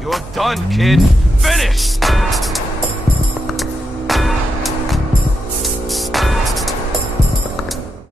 You're done, kid. Finish!